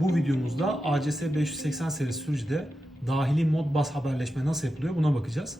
Bu videomuzda ACS 580 serisi sürücüde dahili Modbus haberleşme nasıl yapılıyor buna bakacağız.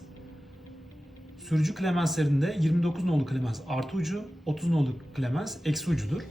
Sürücü klemenslerinde 29 nolu klemens artı ucu, 30 nolu klemens eksi ucudur.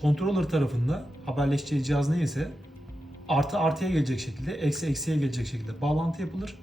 Controller tarafında haberleşeceği cihaz neyse artı artıya gelecek şekilde, eksi eksiye gelecek şekilde bağlantı yapılır.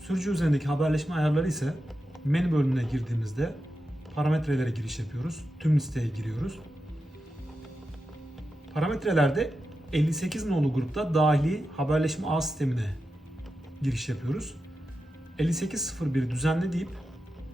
Sürücü üzerindeki haberleşme ayarları ise menü bölümüne girdiğimizde parametrelere giriş yapıyoruz. Tüm listeye giriyoruz. Parametrelerde 58 nolu grupta dahili haberleşme ağ sistemine giriş yapıyoruz. 5801 düzenle deyip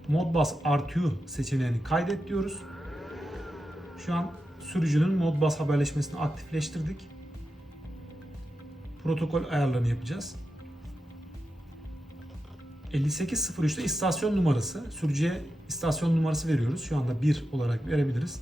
Modbus R2 seçeneğini kaydet diyoruz. Şu an sürücünün Modbus haberleşmesini aktifleştirdik. Protokol ayarlarını yapacağız. 5803'te istasyon numarası. Sürücüye istasyon numarası veriyoruz. Şu anda 1 olarak verebiliriz.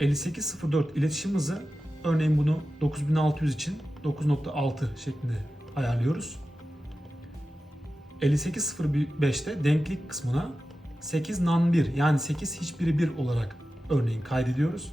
5804 iletişim hızı. Örneğin bunu 9600 için 9.6 şeklinde ayarlıyoruz. 5805'te denklik kısmına 8 nan 1 yani 8 hiçbiri 1 olarak örneğin kaydediyoruz.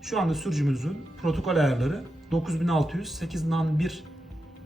Şu anda sürücümüzün protokol ayarları 9600 8 nan 1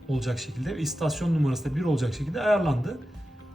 olacak şekilde ve istasyon numarası da 1 olacak şekilde ayarlandı.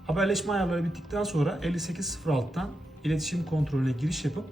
Haberleşme ayarları bittikten sonra 5806'dan iletişim kontrolüne giriş yapıp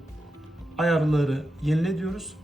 ayarları yenile diyoruz.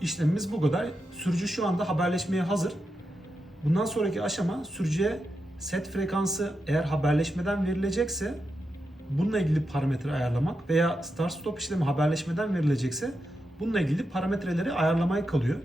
İşlemimiz bu kadar. Sürücü şu anda haberleşmeye hazır. Bundan sonraki aşama sürücüye set frekansı eğer haberleşmeden verilecekse bununla ilgili parametre ayarlamak veya start stop işlemi haberleşmeden verilecekse bununla ilgili parametreleri ayarlamaya kalıyor.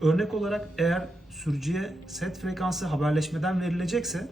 Örnek olarak eğer sürücüye set frekansı haberleşmeden verilecekse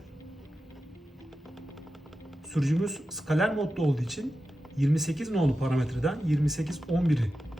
sürücümüz skaler modda olduğu için 28 nolu parametreden 2811'i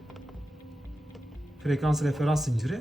frekans referans zinciri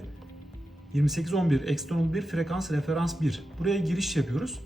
2811 eksternal 1 frekans referans 1 buraya giriş yapıyoruz.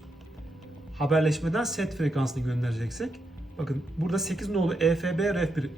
Haberleşmeden set frekansını göndereceksek bakın burada 8 nolu EFB ref 1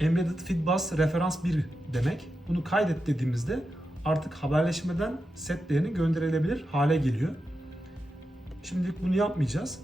Embedded Feed Bus referans 1 demek. Bunu kaydet dediğimizde artık haberleşmeden set değerini gönderilebilir hale geliyor. Şimdilik bunu yapmayacağız.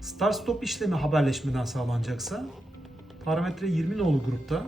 Start stop işlemi haberleşmeden sağlanacaksa parametre 20 nolu grupta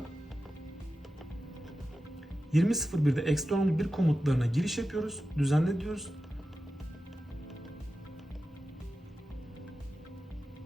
20.01'de external bir komutlarına giriş yapıyoruz. Düzenle diyoruz.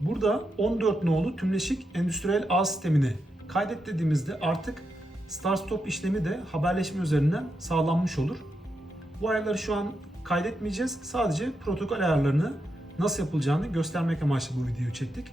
Burada 14 nolu tümleşik endüstriyel ağ sistemini kaydet dediğimizde artık start stop işlemi de haberleşme üzerinden sağlanmış olur. Bu ayarları şu an kaydetmeyeceğiz. Sadece protokol ayarlarını nasıl yapılacağını göstermek amaçlı bu videoyu çektik.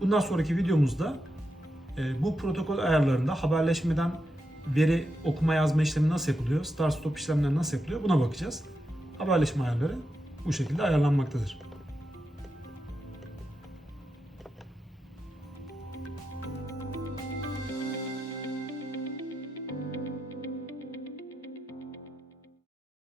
Bundan sonraki videomuzda e, bu protokol ayarlarında haberleşmeden veri okuma yazma işlemi nasıl yapılıyor, start stop işlemleri nasıl yapılıyor buna bakacağız. Haberleşme ayarları bu şekilde ayarlanmaktadır.